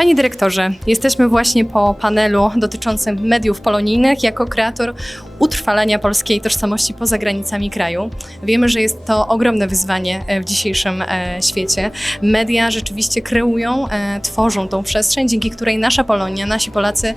Panie dyrektorze, jesteśmy właśnie po panelu dotyczącym mediów polonijnych jako kreator utrwalania polskiej tożsamości poza granicami kraju. Wiemy, że jest to ogromne wyzwanie e, w dzisiejszym e, świecie. Media rzeczywiście kreują, e, tworzą tą przestrzeń, dzięki której nasza Polonia, nasi Polacy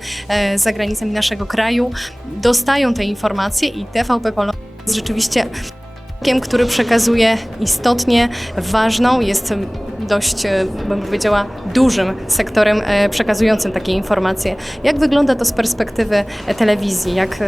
za granicami naszego kraju dostają te informacje i TVP Polonia jest rzeczywiście który przekazuje istotnie ważną, jest dość, e, bym powiedziała, dużym sektorem e, przekazującym takie informacje. Jak wygląda to z perspektywy e, telewizji? Jak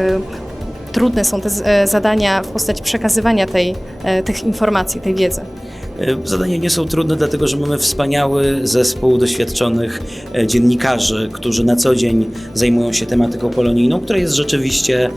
trudne są te zadania w postaci przekazywania tej, tych informacji, tej wiedzy? E, Zadania nie są trudne, dlatego że mamy wspaniały zespół doświadczonych e, dziennikarzy, którzy na co dzień zajmują się tematyką polonijną, która jest rzeczywiście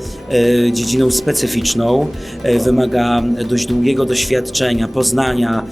e, dziedziną specyficzną, e, wymaga dość długiego doświadczenia, poznania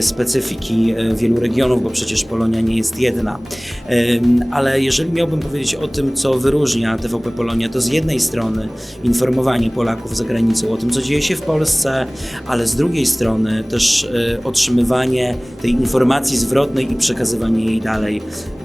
specyfiki wielu regionów, bo przecież Polonia nie jest jedna. Ale jeżeli miałbym powiedzieć o tym, co wyróżnia TVP Polonia, to z jednej strony informowanie Polaków za granicą o tym, co dzieje się w Polsce, ale z drugiej strony też otrzymywanie tej informacji zwrotnej i przekazywanie jej dalej.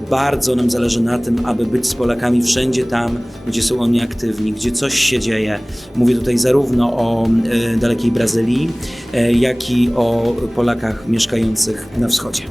Bardzo nam zależy na tym, aby być z Polakami wszędzie tam, gdzie są oni aktywni, gdzie coś się dzieje. Mówię tutaj zarówno o e, dalekiej Brazylii, e, jak i o Polakach mieszkających na wschodzie.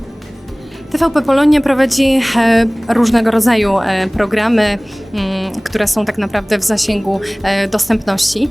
TVP Polonia prowadzi e, różnego rodzaju e, programy, mm, które są tak naprawdę w zasięgu e, dostępności.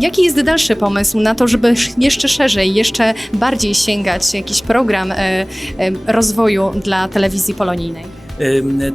Jaki jest dalszy pomysł na to, żeby sz- jeszcze szerzej, jeszcze bardziej sięgać jakiś program rozwoju dla telewizji polonijnej?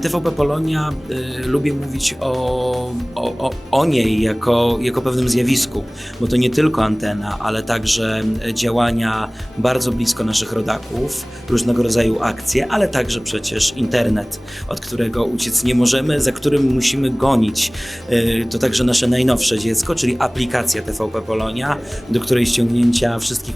TVP Polonia, y, lubię mówić o, o, o, niej jako, jako pewnym zjawisku, bo to nie tylko antena, ale także działania bardzo blisko naszych rodaków, różnego rodzaju akcje, ale także przecież internet, od którego uciec nie możemy, za którym musimy gonić. Y, To także nasze najnowsze dziecko, czyli aplikacja TVP Polonia, do której ściągnięcia wszystkich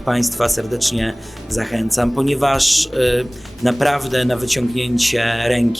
Państwa serdecznie zachęcam, ponieważ y, naprawdę na wyciągnięcie ręki,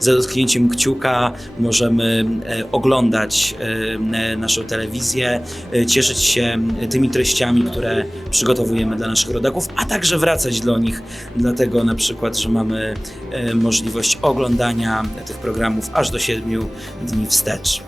za dotknięciem kciuka możemy e, oglądać e, naszą telewizję, e, cieszyć się tymi treściami, które przygotowujemy dla naszych rodaków, a także wracać do nich, dlatego na przykład, że mamy e, możliwość oglądania tych programów aż do 7 dni wstecz.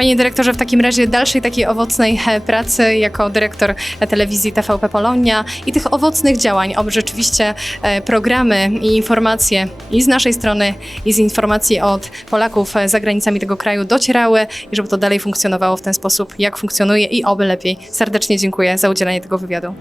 Panie dyrektorze, w takim razie dalszej takiej owocnej e, pracy jako dyrektor e, telewizji TVP Polonia i tych owocnych działań, oby rzeczywiście e, programy i informacje i z naszej strony, i z informacji od Polaków za granicami tego kraju docierały i żeby to dalej funkcjonowało w ten sposób, jak funkcjonuje i oby lepiej. Serdecznie dziękuję za udzielenie tego wywiadu.